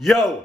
Yo,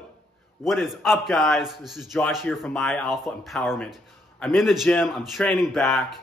what is up guys? This is Josh here from My Alpha Empowerment. I'm in the gym, I'm training back,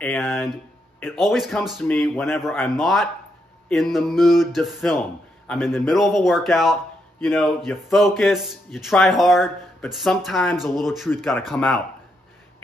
and it always comes to me whenever I'm not in the mood to film. I'm in the middle of a workout, you know, you focus, you try hard, but sometimes a little truth gotta come out.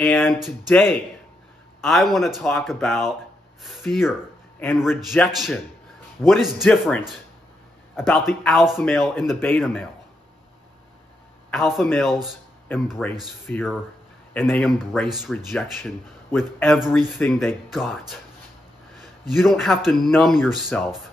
And today, I wanna talk about fear and rejection. What is different about the alpha male and the beta male? Alpha males embrace fear and they embrace rejection with everything they got. You don't have to numb yourself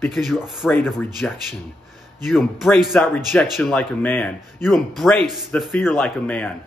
because you're afraid of rejection. You embrace that rejection like a man. You embrace the fear like a man.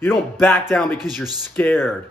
You don't back down because you're scared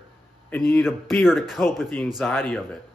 and you need a beer to cope with the anxiety of it.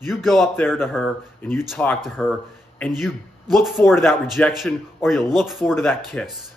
You go up there to her and you talk to her and you look forward to that rejection or you look forward to that kiss.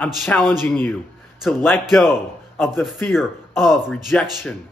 I'm challenging you to let go of the fear of rejection.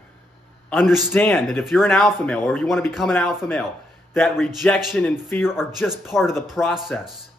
Understand that if you're an alpha male or you want to become an alpha male, that rejection and fear are just part of the process.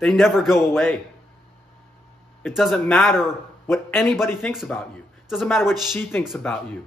They never go away. It doesn't matter what anybody thinks about you. It doesn't matter what she thinks about you.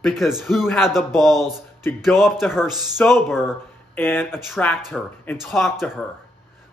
Because who had the balls to go up to her sober and attract her and talk to her?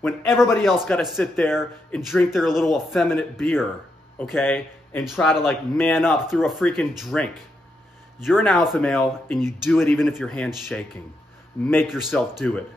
When everybody else got to sit there and drink their little effeminate beer, okay? And try to like man up through a freaking drink. You're an alpha male and you do it even if your hand's shaking. Make yourself do it.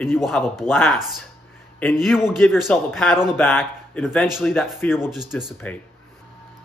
And you will have a blast. And you will give yourself a pat on the back and eventually that fear will just dissipate.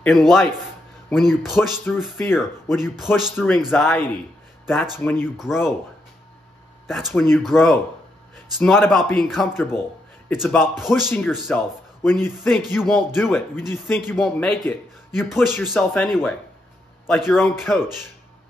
In life, when you push through fear, when you push through anxiety, that's when you grow. That's when you grow. It's not about being comfortable. It's about pushing yourself when you think you won't do it, when you think you won't make it. You push yourself anyway, like your own coach,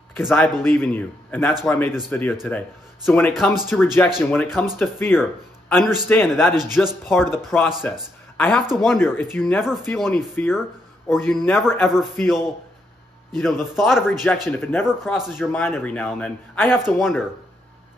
because I believe in you. And that's why I made this video today. So when it comes to rejection, when it comes to fear, understand that that is just part of the process. I have to wonder if you never feel any fear or you never ever feel, you know, the thought of rejection, if it never crosses your mind every now and then, I have to wonder,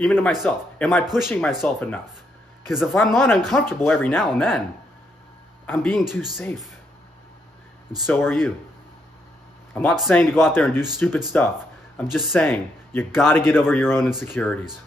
even to myself, am I pushing myself enough? Because if I'm not uncomfortable every now and then, I'm being too safe. And so are you. I'm not saying to go out there and do stupid stuff. I'm just saying you got to get over your own insecurities.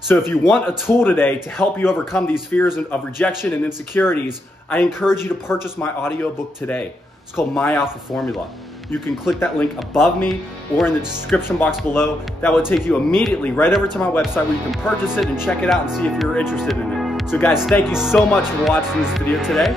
So if you want a tool today to help you overcome these fears of rejection and insecurities, I encourage you to purchase my audiobook today. It's called My Alpha Formula you can click that link above me or in the description box below. That will take you immediately right over to my website where you can purchase it and check it out and see if you're interested in it. So guys, thank you so much for watching this video today.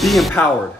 Be empowered.